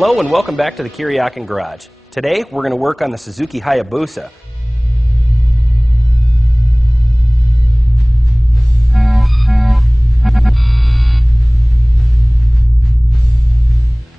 Hello and welcome back to the Kuryakyn Garage. Today we're going to work on the Suzuki Hayabusa.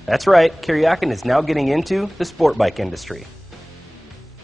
That's right, Kuryakyn is now getting into the sport bike industry.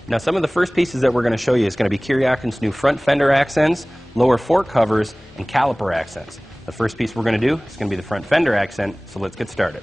Now some of the first pieces that we're going to show you is going to be Kuryakyn's new front fender accents, lower fork covers, and caliper accents. The first piece we're going to do is going to be the front fender accent, so let's get started.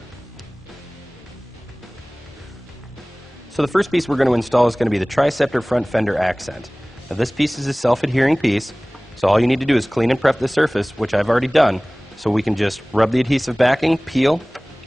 So the first piece we're going to install is going to be the Triceptor front fender accent. Now this piece is a self-adhering piece, so all you need to do is clean and prep the surface, which I've already done, so we can just rub the adhesive backing, peel,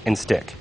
and stick.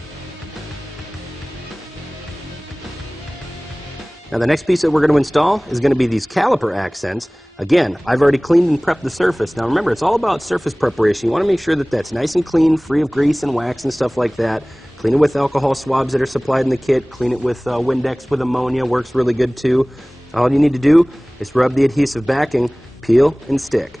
Now the next piece that we're going to install is going to be these caliper accents. Again, I've already cleaned and prepped the surface. Now remember, it's all about surface preparation. You want to make sure that that's nice and clean, free of grease and wax and stuff like that. Clean it with alcohol swabs that are supplied in the kit. Clean it with uh, Windex with ammonia. Works really good too. All you need to do is rub the adhesive backing, peel, and stick.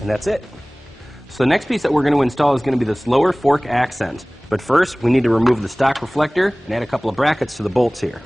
And that's it. So the next piece that we're going to install is going to be this lower fork accent. But first, we need to remove the stock reflector and add a couple of brackets to the bolts here.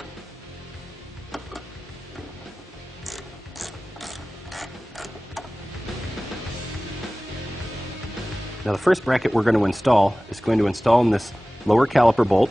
Now the first bracket we're going to install is going to install in this lower caliper bolt.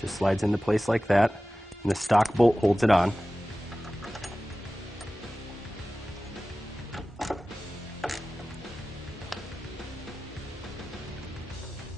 Just slides into place like that. And the stock bolt holds it on.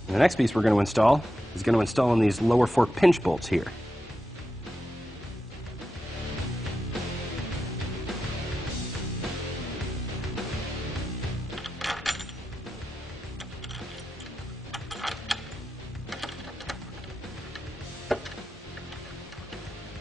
The next piece we're going to install is going to install in these lower fork pinch bolts here.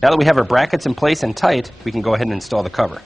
Now that we have our brackets in place and tight, we can go ahead and install the cover.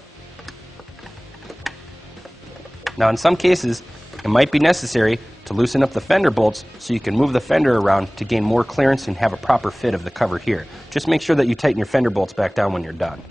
Now in some cases, it might be necessary to loosen up the fender bolts so you can move the fender around to gain more clearance and have a proper fit of the cover here. Just make sure that you tighten your fender bolts back down when you're done.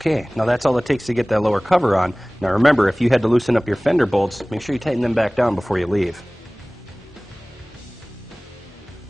Okay, now that's all it takes to get that lower cover on. Now remember, if you had to loosen up your fender bolts, make sure you tighten them back down before you leave.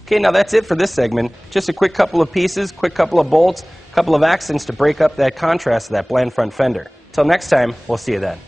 Okay, now that's it for this segment. Just a quick couple of pieces, quick couple of bolts, couple of accents to break up that contrast of that bland front fender. Till next time, we'll see you then.